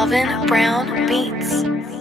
Alvin Brown Beats.